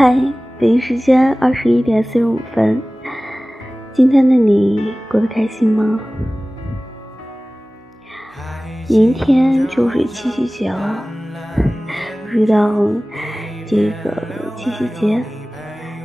嗨，北京时间二十一点四十五分。今天的你过得开心吗？明天就是七夕节了，不知道这个七夕节，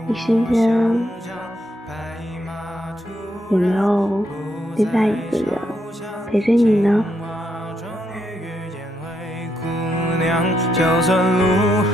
你身边有没有另外一个人陪着你呢？就算路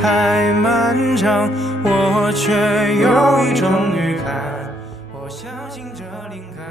还漫长，我却有一种预感，我相信这灵感。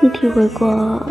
你体会过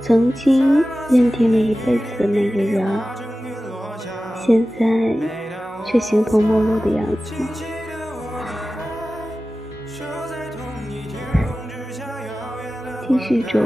曾经认定了一辈子的那个人，现在却形同陌路的样子吗？这是一种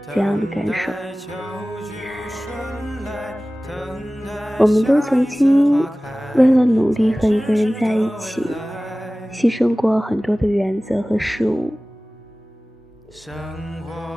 怎样的感受？我们都曾经为了努力和一个人在一起，牺牲过很多的原则和事物。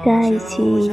但爱情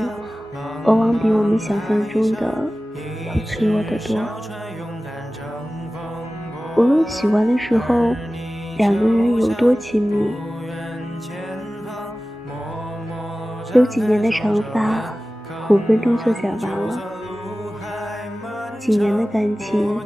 往往比我们想象中的要脆弱得多。无论喜欢的时候，两个人有多亲密。有几年的长发，五分钟就剪完了；几年的感情，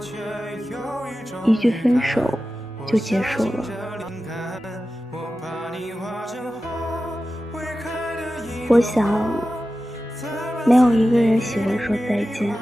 一句分手就结束了。我想，没有一个人喜欢说再见。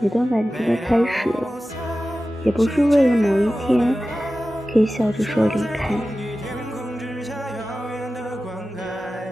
每段感情的开始，也不是为了某一天可以笑着说离开。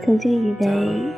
曾经以为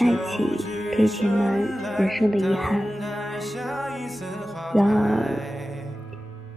爱情可以填满人生的遗憾，然而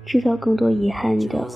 制造更多遗憾的，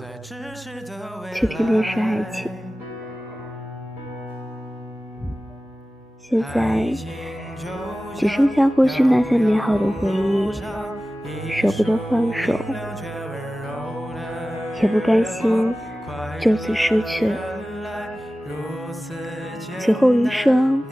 却偏偏是爱情。现在只剩下过去那些美好的回忆，舍不得放手，也不甘心就此失去。此后余生，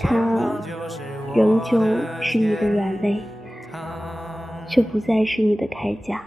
他仍旧是你的软肋，却不再是你的铠甲。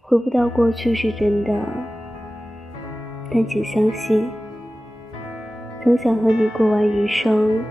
回不到过去是真的，但请相信，曾想和你过完余生，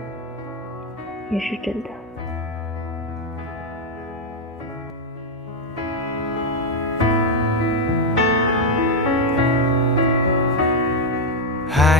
也是真的。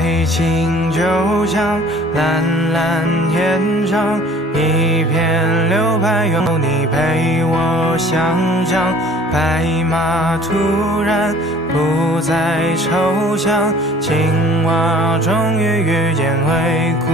爱情就像蓝蓝天上一片柳白，有你陪我想象。白马突然不再抽象，青蛙终于遇见灰姑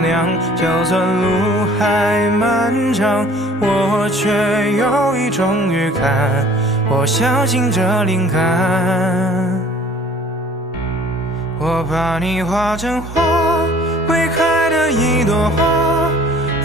娘。就算路还漫长，我却有一种预感，我相信这灵感。我把你画成花，未开的一朵花，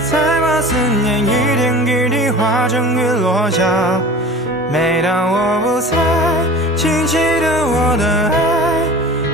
再把思念一点一滴化成雨落下。每当我不在，请记得我的爱，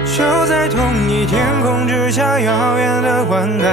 就在同一天空之下，遥远的灌溉，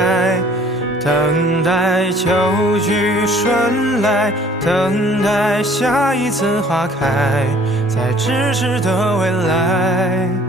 等待秋去春来，等待下一次花开，在咫尺的未来。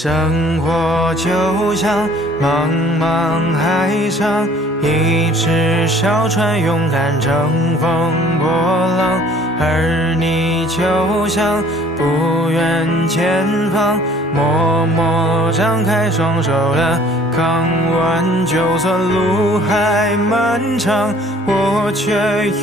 生活就像茫茫海上一只小船，勇敢乘风破浪；而你就像不远前方，默默张开双手的港湾。就算路还漫长，我却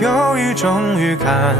有一种预感，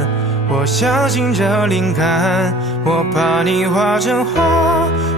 我相信这灵感，我把你画成花。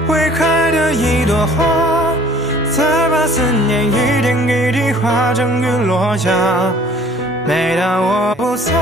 未开的一朵花，再把思念一点一滴化成雨落下。每当我不在，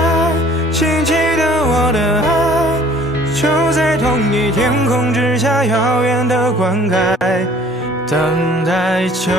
请记得我的爱，就在同一天空之下，遥远的灌溉，等待秋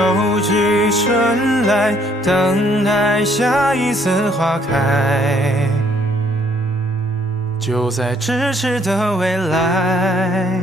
去春来，等待下一次花开，就在咫尺的未来。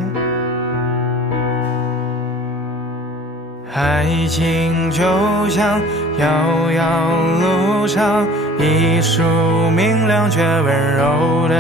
爱情就像遥遥路上一束明亮却温柔的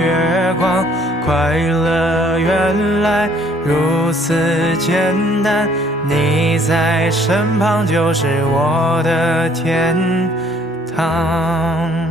月光，快乐原来如此简单，你在身旁就是我的天堂。